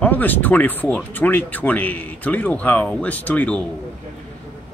August 24th, 2020, Toledo, Ohio, West Toledo.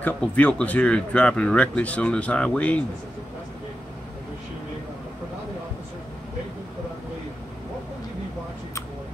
Couple vehicles here driving reckless on this highway.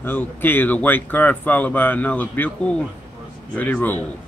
Okay, the white car followed by another vehicle. Ready roll.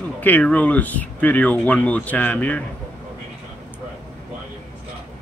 Okay, roll this video one more time here.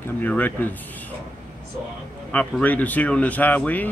Come your records operators here on this highway.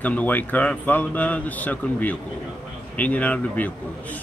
Come the white car, followed by the second vehicle, hanging out of the vehicles.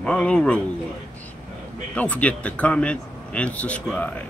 Marlow Road. Don't forget to comment and subscribe.